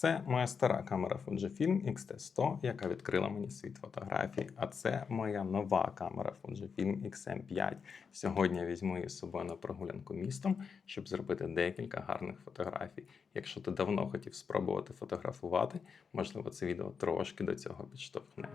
Це моя стара камера Fujifilm X-T100, яка відкрила мені світ фотографій. А це моя нова камера Fujifilm XM5. Сьогодні я візьму її з собою на прогулянку містом, щоб зробити декілька гарних фотографій. Якщо ти давно хотів спробувати фотографувати, можливо, це відео трошки до цього підштовхне.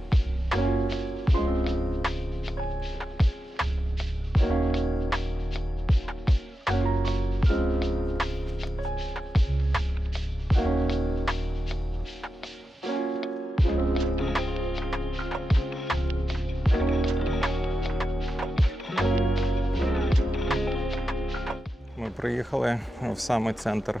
Приїхали в самий центр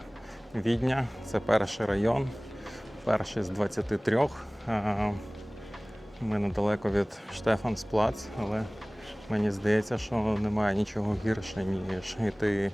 Відня. Це перший район, перший з 23. Ми недалеко від Штефансплац, але мені здається, що немає нічого гірше, ніж йти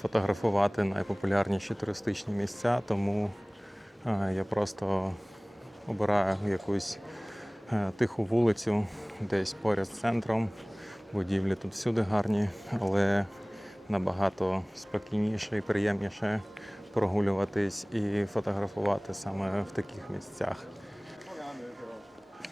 фотографувати найпопулярніші туристичні місця. Тому я просто обираю якусь е, тиху вулицю десь поряд з центром. Будівлі тут всюди гарні, але набагато спокійніше і приємніше прогулюватись і фотографувати саме в таких місцях.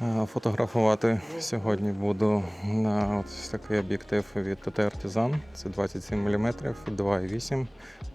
Е, Фотографувати сьогодні буду на ось такий об'єктив від TT Artisan. Це 27 мм, 2,8,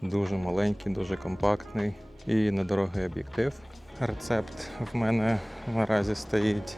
дуже маленький, дуже компактний і недорогий об'єктив. Рецепт в мене наразі стоїть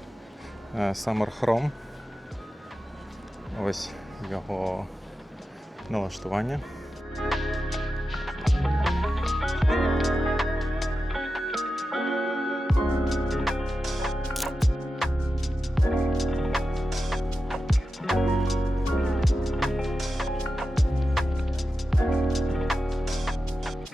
е, Summer Chrome. Ось його налаштування.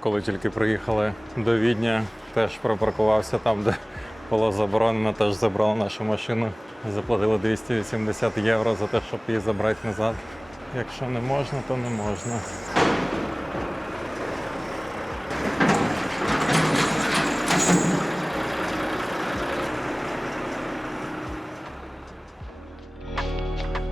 Коли тільки приїхали до Відня, теж припаркувався там, де було заборонено, теж забрали нашу машину. Заплатили 280 євро за те, щоб її забрати назад. Якщо не можна, то не можна.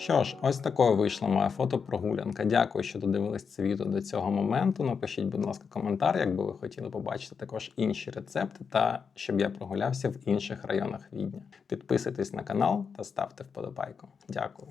Що ж, ось такою вийшла моя фотопрогулянка. Дякую, що додивились це відео до цього моменту. Напишіть, будь ласка, коментар, якби ви хотіли побачити також інші рецепти, та щоб я прогулявся в інших районах Відня. Підписуйтесь на канал та ставте вподобайку. Дякую.